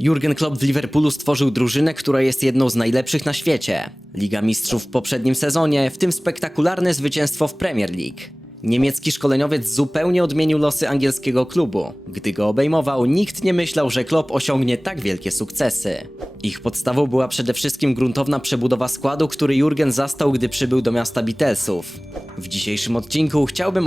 Jurgen Klopp w Liverpoolu stworzył drużynę, która jest jedną z najlepszych na świecie. Liga Mistrzów w poprzednim sezonie, w tym spektakularne zwycięstwo w Premier League. Niemiecki szkoleniowiec zupełnie odmienił losy angielskiego klubu. Gdy go obejmował, nikt nie myślał, że Klopp osiągnie tak wielkie sukcesy. Ich podstawą była przede wszystkim gruntowna przebudowa składu, który Jurgen zastał, gdy przybył do miasta Beatlesów. W dzisiejszym odcinku chciałbym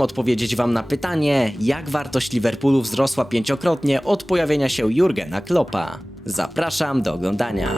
odpowiedzieć Wam na pytanie, jak wartość Liverpoolu wzrosła pięciokrotnie od pojawienia się Jurgena Kloppa. Zapraszam do oglądania.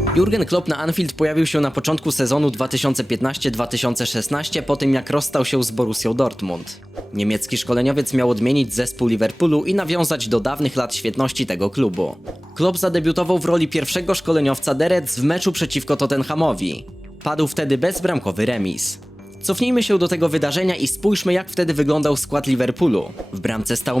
Jurgen Klopp na Anfield pojawił się na początku sezonu 2015-2016 po tym jak rozstał się z Borussią Dortmund. Niemiecki szkoleniowiec miał odmienić zespół Liverpoolu i nawiązać do dawnych lat świetności tego klubu. Klopp zadebiutował w roli pierwszego szkoleniowca Reds w meczu przeciwko Tottenhamowi. Padł wtedy bezbramkowy remis. Cofnijmy się do tego wydarzenia i spójrzmy jak wtedy wyglądał skład Liverpoolu. W bramce stał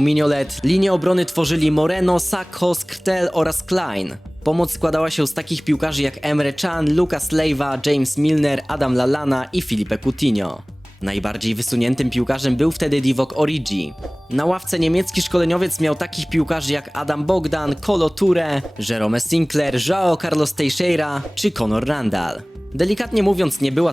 Mignolet, linię obrony tworzyli Moreno, Sakho, Skrtel oraz Klein. Pomoc składała się z takich piłkarzy jak Emre Can, Lucas Leiva, James Milner, Adam Lallana i Filipe Coutinho. Najbardziej wysuniętym piłkarzem był wtedy Divock Origi. Na ławce niemiecki szkoleniowiec miał takich piłkarzy jak Adam Bogdan, Kolo Toure, Jerome Sinclair, Joao Carlos Teixeira czy Conor Randall. Delikatnie mówiąc, nie była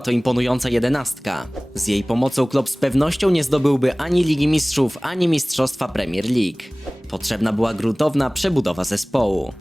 to imponująca jedenastka. Z jej pomocą Klopp z pewnością nie zdobyłby ani Ligi Mistrzów, ani Mistrzostwa Premier League. Potrzebna była gruntowna przebudowa zespołu.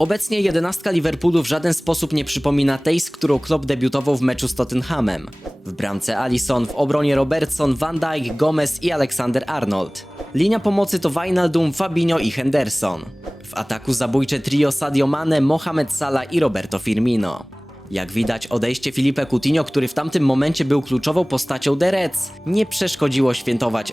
Obecnie jedenastka Liverpoolu w żaden sposób nie przypomina tej, z którą Klopp debiutował w meczu z Tottenhamem. W bramce Alisson, w obronie Robertson, Van Dijk, Gomez i Alexander Arnold. Linia pomocy to Wijnaldum, Fabinho i Henderson. W ataku zabójcze trio Sadio Mane, Mohamed Salah i Roberto Firmino. Jak widać, odejście Filipe Coutinho, który w tamtym momencie był kluczową postacią The Reds, nie przeszkodziło świętować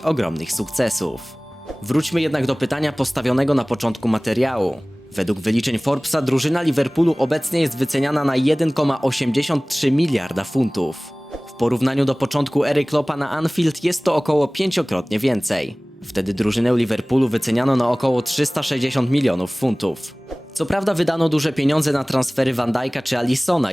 ogromnych sukcesów. Wróćmy jednak do pytania postawionego na początku materiału. Według wyliczeń Forbesa drużyna Liverpoolu obecnie jest wyceniana na 1,83 miliarda funtów. W porównaniu do początku ery Kloppa na Anfield jest to około pięciokrotnie więcej. Wtedy drużynę Liverpoolu wyceniano na około 360 milionów funtów. Co prawda wydano duże pieniądze na transfery Van Dijk'a czy Alisona,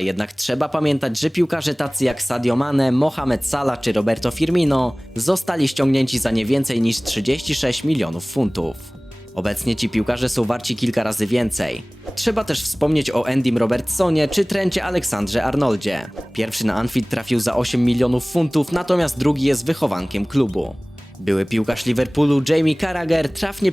jednak trzeba pamiętać, że piłkarze tacy jak Sadio Mane, Mohamed Salah czy Roberto Firmino zostali ściągnięci za nie więcej niż 36 milionów funtów. Obecnie ci piłkarze są warci kilka razy więcej. Trzeba też wspomnieć o Endym Robertsonie czy Trencie Aleksandrze Arnoldzie. Pierwszy na Anfield trafił za 8 milionów funtów, natomiast drugi jest wychowankiem klubu. Były piłkarz Liverpoolu Jamie Carragher trafnie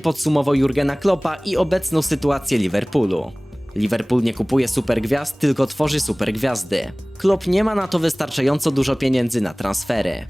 podsumował Jurgena Kloppa i obecną sytuację Liverpoolu. Liverpool nie kupuje supergwiazd, tylko tworzy supergwiazdy. Klopp nie ma na to wystarczająco dużo pieniędzy na transfery.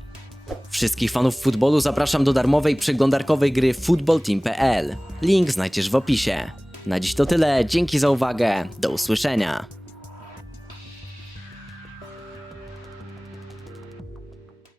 Wszystkich fanów futbolu zapraszam do darmowej przeglądarkowej gry footballteam.pl. Link znajdziesz w opisie. Na dziś to tyle, dzięki za uwagę, do usłyszenia.